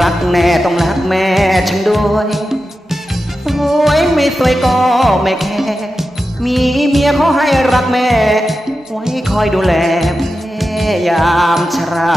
รักแน่ต้องรักแม่ฉันด้วยสวยไม่สวยก็ไม่แค่ มีเมียเขาให้รักแม่ ไว้คอยดูแลแม่ยามชรา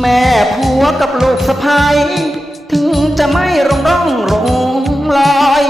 แม่ผัวกับลูกสะพ้ายถึงจะไม่รงร่องรงลอย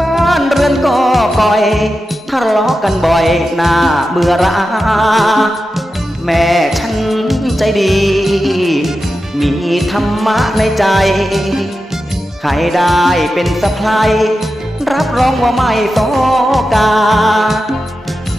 บ้านเรือนก็ก่อย ทะเลาะกันบ่อยหน้าเบื่อราแม่ฉันใจดี มีธรรมะในใจ ใครได้เป็นสะพลายรับรองว่าไม่โตกา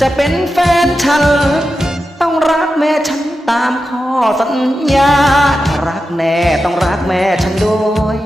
จะเป็นแฟนฉัน ต้องรักแม่ฉันตามข้อสัญญา รักแน่ต้องรักแม่ฉันด้วย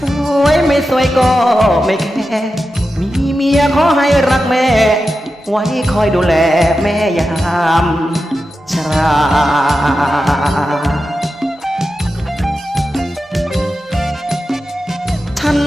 สวยไม่สวยก็ไม่แค่ มีเมียขอให้รักแม่ ไว้คอยดูแลแม่ยามชราฉัน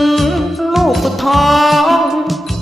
ลูกสุดท้อง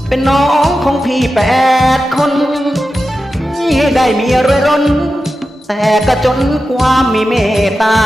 เป็นน้องของพี่แปดคนที่ได้มีรวยร้น แต่ก็จนความมีเมตตา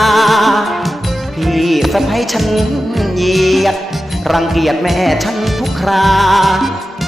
พี่สะพ้ยฉันเหยียด รังเกียจแม่ฉันทุกครา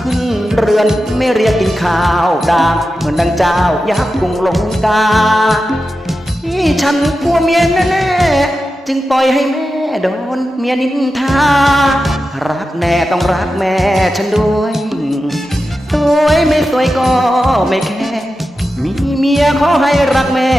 ขึ้นเรือนไม่เรียกกินข้าวดาเหมือนดังเจ้ายักษ์กรุงลงกาที่ฉันกลัวเมียแน่ๆจึงปล่อยให้แม่โดนเมียนินทา รักแน่ต้องรักแม่ฉันด้วยสวยไม่สวยก็ไม่แค่ มีเมียขอให้รักแม่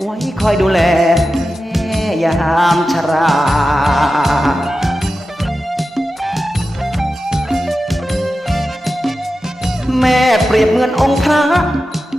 ไว้คอยดูแลแม่ยามชรา แม่เปรียบเหมือนองค์พระ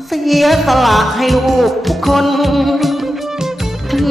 เสียสละให้ลูกทุกคน ถึง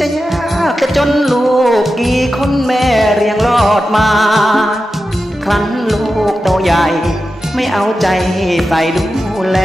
จะยากจะจนลูกกี่คนแม่เรียงรอดมา ครั้นลูกโตใหญ่ ไม่เอาใจใส่ดูแล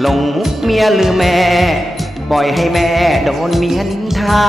หลงเมียหรือแม่ ปล่อยให้แม่โดนเมียนินทา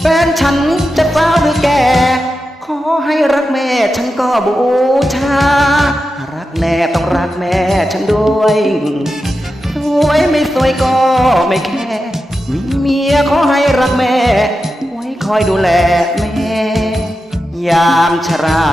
แฟนฉันจะสาวหรือแก ให้รักแม่ฉันก็บูชา รักแน่ต้องรักแม่ฉันด้วย สวยไม่สวยก็ไม่แค่มีเมียขอให้รักแม่ ไว้คอยดูแลแม่ ยามชรา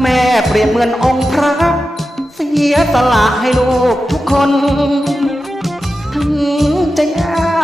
แม่เปรียบเหมือนองค์พระ เสียสละให้ลูกทุกคน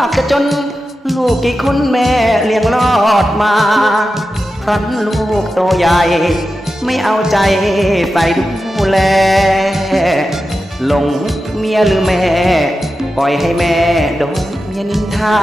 ากจะจนลูกกี่คนแม่เลี้ยงรอดมาครั้นลูกโตใหญ่ ไม่เอาใจใส่ดูแลหลงเมียหรือแม่ ปล่อยให้แม่โดนเมียนินทา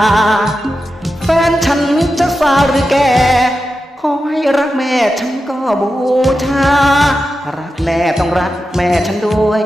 แฟนฉันจะสาวหรือแกขอให้รักแม่ฉันก็บูชา รักแน่ต้องรักแม่ฉันด้วย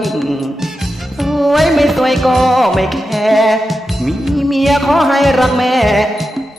สวยไม่สวยก็ไม่แคร์ มีเมียขอให้รักแม่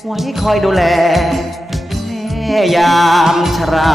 ไว้คอยดูแล แม่ยามชรา